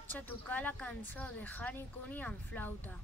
vaig a tocar la cançó de Harry Cooney en flauta.